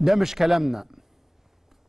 ده مش كلامنا.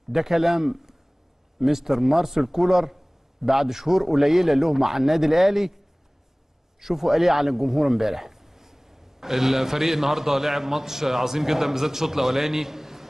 ده كلام مستر مارسيل كولر بعد شهور قليلة له مع النادي الأهلي. شوفوا قال إيه على الجمهور امبارح. الفريق النهارده لعب ماتش عظيم جدا بالذات الشوط الأولاني.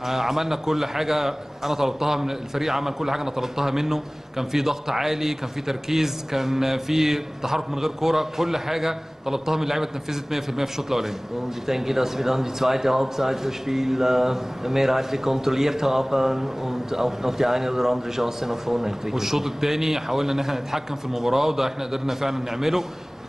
عملنا كل حاجة. أنا طلبتها من الفريق عمل كل حاجة أنا طلبتها منه. كان في ضغط عالي كان في تركيز كان في تحرك من غير كورة. كل حاجة طلبتها من اللعيبه اتنفذت 100% في الشوط الأولاني. Und ich denke, dass wir dann die zweite Halbzeit das Spiel äh, mehrheitlich kontrolliert haben und auch noch die eine oder andere Chance nach vorne entwickelt. والشوط الثاني حاولنا إن إحنا نتحكم في المباراة وده إحنا قدرنا فعلا نعمله.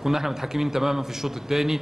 كنا إحنا متحكمين تماما في الشوط الثاني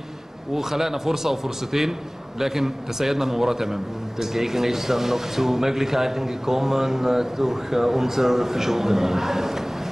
وخلقنا فرصه أو فرصتين لكن تسيدنا المباراه تماما Gegner ist dann noch zu Möglichkeiten gekommen äh, durch äh, unser Verschulden.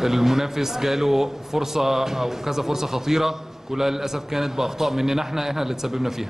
المنافس جاله فرصه أو كذا فرصه خطيره كلها للاسف كانت باخطاء مننا إحنا إحنا اللي تسببنا فيها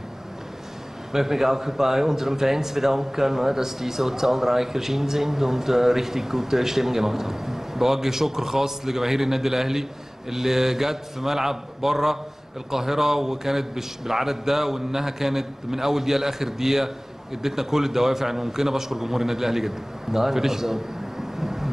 Ich möchte mich auch bei unseren Fans bedanken, äh, dass die so zahlreich erschienen sind und äh, richtig gute Stimmung gemacht haben. بوجه شكر خاص لجماهير النادي الاهلي اللي جت في ملعب بره القاهرة وكانت بالعدد ده وإنها كانت من أول دقيقة لآخر دقيقة إدتنا كل الدوافع الممكنة بشكر جمهور النادي الأهلي جدا Nein, also,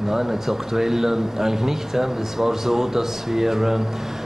nein, jetzt aktuell eigentlich nicht. Es war so, dass wir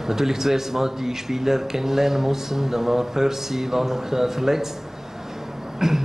natürlich zuerst mal die Spieler kennenlernen mussten. Dann war Percy war noch verletzt.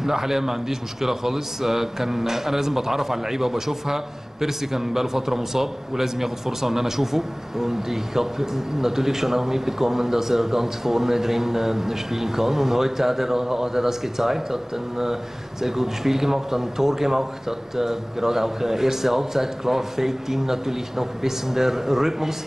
لا حاليا ما عنديش مشكلة خالص آه، كان أنا لازم بتعرف على اللعيبة وبشوفها بيرسي كان بقاله فتره مصاب ولازم ياخد فرصه ان انا اشوفه Und ich habe natürlich schon auch mitbekommen, dass er ganz vorne drin äh, spielen kann. Und heute hat er, hat er das gezeigt, hat ein äh, sehr gutes Spiel gemacht, hat ein Tor gemacht, hat äh, gerade auch äh, erste Halbzeit, klar, fehlt ihm natürlich noch ein bisschen der Rhythmus,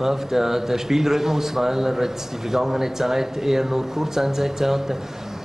ja, der, der Spielrhythmus, weil er jetzt die vergangene Zeit eher nur Kurzeinsätze hatte.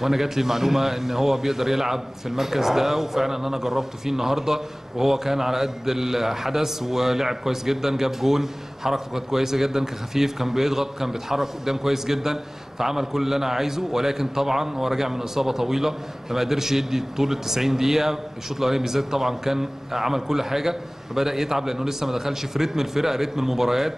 وأنا جات لي المعلومة ان هو بيقدر يلعب في المركز ده وفعلا أنا جربته فيه النهارده وهو كان على قد الحدث ولعب كويس جدا جاب جون حركته كانت كويسة جدا كخفيف كان بيضغط كان بيتحرك قدام كويس جدا فعمل كل اللي أنا عايزه ولكن طبعا هو راجع من إصابة طويلة فما قدرش يدي طول ال 90 دقيقة. الشوط الأولاني بالذات طبعا كان عمل كل حاجة فبدأ يتعب لأنه لسه ما دخلش في رتم الفرقة رتم المباريات.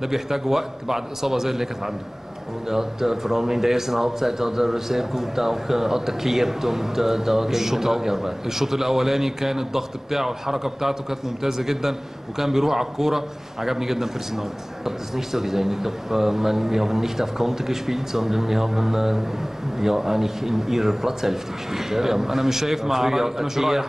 ده بيحتاج وقت بعد إصابة زي اللي كانت عنده. Und er hat äh, vor allem in der ersten Halbzeit hat er sehr gut auch äh, attackiert und äh, الشوط Ball gearbeitet. الشوط الاولاني كان الضغط بتاعه الحركه بتاعته كانت ممتازه جدا وكان بيروح على الكوره عجبني جدا بيرسي النهارده Ich habe das nicht so gesehen. Ich äh, mein, wir haben nicht auf Konter gespielt, sondern wir haben äh, ja eigentlich in ihrer Platzhälfte gespielt. Ja. Wir haben أنا مش شايف مع أنا مش haben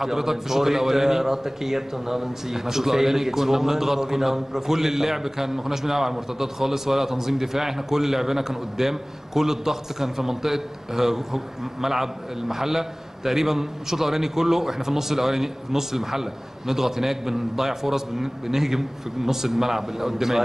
حضرتك في الشوط الاولاني attackiert und haben sie إحنا zu الشوط الاولاني كنا gezwungen, بنضغط كنا profitiert كل haben. اللعب كان ما كناش بنلعب على المرتدات خالص ولا تنظيم دفاعي إحنا كل لعبنا كان قدام. كل الضغط كان في منطقة ه- ه- ملعب المحلة. تقريبا الشوط الأولاني كله إحنا في النص الأولاني في نص المحلة. نضغط هناك بنضيع فرص بن- بنهجم في نص الملعب القداماني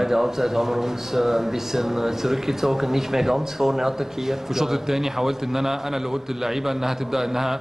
vorne attackiert. في الشوط الثاني حاولت إن أنا أنا اللي قلت للعيبة إنها تبدأ إنها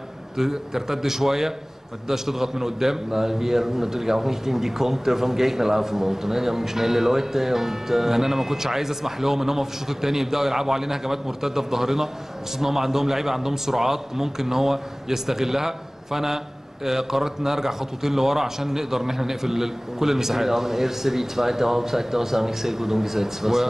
ترتد شوية. ما تبداش تضغط من قدام Weil wir natürlich auch nicht in die Konter vom Gegner laufen wollten. Ne? Wir haben schnelle Leute und لأن أنا ما كنتش عايز أسمح لهم إن هم في الشوط الثاني يبدأوا يلعبوا علينا هجمات مرتدة في ظهرنا خصوصا إن هم عندهم لعيبة عندهم سرعات ممكن إن هو يستغلها فأنا قررت إن أرجع خطوتين لورا عشان نقدر إن إحنا نقفل كل المساحات. Uns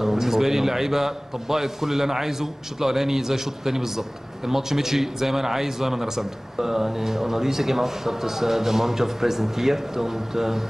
وبالنسبه لي. اللعيبة طبقت كل اللي أنا عايزه الشوط الأولاني زي الشوط الثاني بالظبط. الماتش مشي زي ما أنا عايز زي ما أنا رسمته. Eine Analyse gemacht, hat das der Mannschaft präsentiert und, und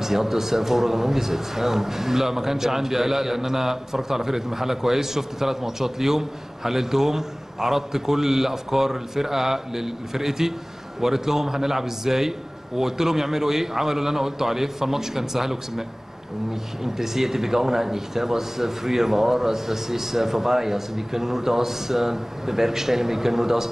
sie hat das hervorragend umgesetzt. Ja. Und لا ما كانش عندي قلق لأن أنا اتفرجت على فرقة المحله كويس شفت ثلاث ماتشات ليهم حللتهم عرضت كل أفكار الفرقة لفرقتي وريت لهم هنلعب إزاي وقلت لهم يعملوا إيه عملوا اللي أنا قلته عليه فالماتش كان سهل وكسبناه mich interessiert die Vergangenheit nicht, was früher war, also das ist äh, vorbei. Also wir können nur das äh, bewerkstelligen, wir können nur das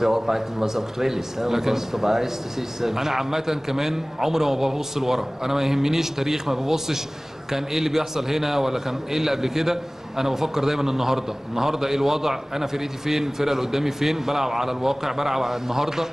bearbeiten, was aktuell ist. Und was vorbei ist, das ist أنا عامه كمان عمري ما ببص لورا. أنا ما يهمنيش تاريخ ما ببصش كان إيه اللي بيحصل هنا ولا كان إيه اللي قبل كده. أنا بفكر دايما النهارده. النهارده إيه الوضع؟ أنا فرقتي فين؟ الفرقه اللي قدامي فين؟ بلعب على الواقع بلعب على النهارده.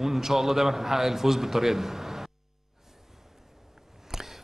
وإن شاء الله دايما هنحقق الفوز بالطريقة دي.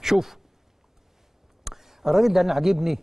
شوف الراجل ده أنا عاجبني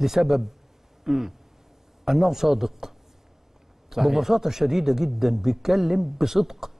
لسبب أنه صادق. صحيح. ببساطة شديدة جدا بيتكلم بصدق.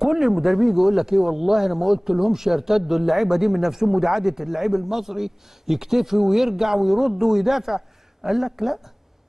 كل المدربين يجي يقول لك إيه والله أنا ما قلت لهمش يرتدوا اللعيبة دي من نفسهم ودي عادة اللعيب المصري يكتفي ويرجع ويرد ويدافع. قال لك لا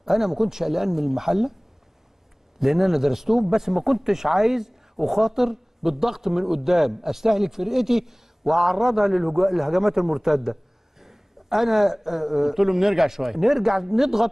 أنا ما كنتش قلقان من المحلة لأن أنا درستهم بس ما كنتش عايز أخاطر بالضغط من قدام أستهلك فرقتي وأعرضها للهجمات المرتدة. أنا آه، آه، قلت لهم نرجع شوية. نرجع نضغط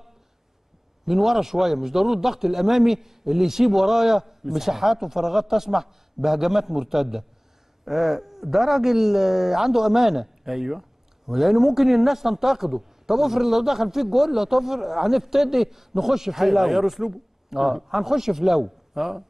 من ورا شوية مش ضروري الضغط الأمامي اللي يسيب ورايا مساحات وفراغات تسمح بهجمات مرتدة. آه، ده راجل عنده أمانة. أيوه. لأنه ممكن الناس تنتقده. طب افرض لو دخل فيك جول لو تفرض هنبتدي نخش في لو هيغيروا اسلوبه آه هنخش في لو. آه.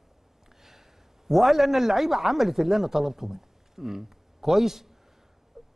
وقال أن اللعيبة عملت اللي أنا طلبته منها كويس؟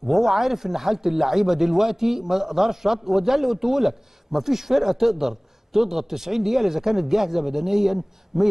وهو عارف إن حالة اللعيبة دلوقتي ما أقدرش وده اللي قلته لك ما فيش فرقة تقدر تضغط 90 دقيقة إذا كانت جاهزة بدنيا 100%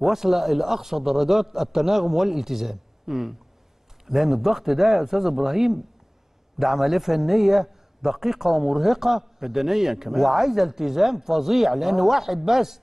واصلة إلى أقصى درجات التناغم والالتزام. مم. لأن الضغط ده يا أستاذ إبراهيم ده عملية فنية دقيقة ومرهقة. بدنيا كمان. وعايزه التزام فظيع لأن واحد بس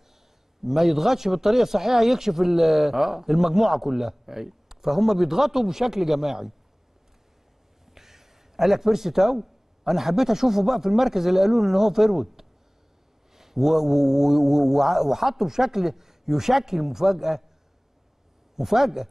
ما يضغطش بالطريقة الصحيحة يكشف آه. المجموعة كلها. أيوه فهم بيضغطوا بشكل جماعي. قال لك بيرسي تاو. أنا حبيت أشوفه بقى في المركز اللي قالوا له إن هو فيرود. وحطه بشكل يشكل مفاجأة. مفاجأة.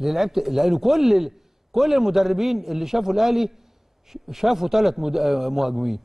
للعيبه لأنه كل كل المدربين اللي شافوا الأهلي شافوا ثلاث مهاجمين.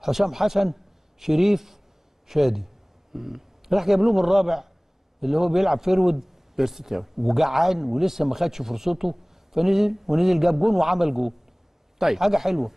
حسام حسن شريف شادي. راح جايب لهم الرابع اللي هو بيلعب forward. بيرسي تاو. وجعان ولسه ما خدش فرصته. فنزل ونزل جاب جون وعمل جون. طيب. حاجة حلوة.